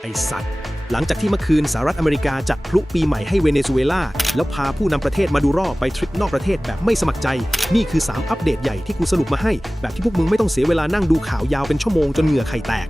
ไอสัตว์ หลังจากที่เมื่อคืนสหรัฐอเมริกาจัดพลุปีใหม่ให้เวเนซุเอลา แล้วพาผู้นำประเทศมาดูรอไปทริปนอกประเทศแบบไม่สมัครใจ นี่คือ 3 อัปเดตใหญ่ที่กูสรุปมาให้ แบบที่พวกมึงไม่ต้องเสียเวลานั่งดูข่าวยาวเป็นชั่วโมงจนเหงื่อไข่แตก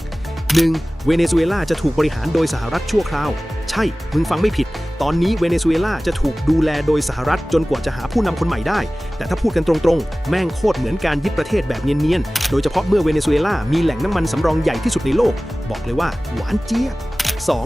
1. เวเนซุเอลาจะถูกบริหารโดยสหรัฐชั่วคราว ใช่ มึงฟังไม่ผิด ตอนนี้เวเนซุเอลาจะถูกดูแลโดยสหรัฐจนกว่าจะหาผู้นำคนใหม่ได้ แต่ถ้าพูดกันตรงๆ แม่งโคตรเหมือนการยึดประเทศแบบเนียนๆ โดยเฉพาะเมื่อเวเนซุเอลามีแหล่งน้ำมันสำรองใหญ่ที่สุดในโลก บอกเลยว่าหวานเจี๊ยบ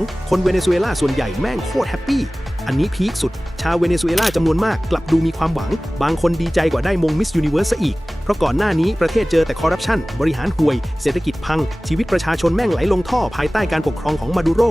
2. คนเวเนซุเอลาส่วนใหญ่แม่งโคตรแฮปปี้ อันนี้พีคสุด ชาวเวเนซุเอลาจำนวนมากกลับดูมีความหวัง บางคนดีใจกว่าได้มงมิสยูนิเวิร์สซะอีก เพราะก่อนหน้านี้ประเทศเจอแต่คอร์รัปชันบริหารห่วย เศรษฐกิจพัง ชีวิตประชาชนแม่งไหลลงท่อภายใต้การปกครองของมาดูโร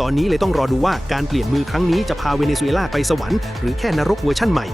ตอนนี้เลยต้องรอดูว่าการเปลี่ยนมือครั้งนี้จะพาเวเนซุเอลาไปสวรรค์หรือแค่นรกเวอร์ชั่นใหม่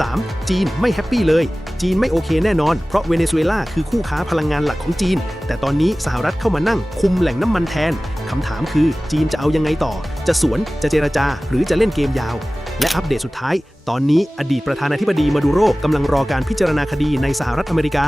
3. จีนไม่แฮปปี้เลย จีนไม่โอเคแน่นอน เพราะเวเนซุเอลาคือคู่ค้าพลังงานหลักของจีน แต่ตอนนี้สหรัฐเข้ามานั่งคุมแหล่งน้ำมันแทนคำถามคือจีนจะเอายังไงต่อ จะสวนจะเจรจา หรือจะเล่นเกมยาว และอัปเดตสุดท้าย ตอนนี้อดีตประธานาธิบดีมาดูโรกำลังรอการพิจารณาคดีในสหรัฐอเมริกา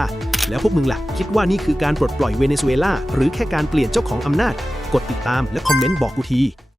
แล้วพวกมึงล่ะ คิดว่านี่คือการปลดปล่อยเวเนซุเอลาหรือแค่การเปลี่ยนเจ้าของอำนาจ กดติดตามและคอมเมนต์บอกกูที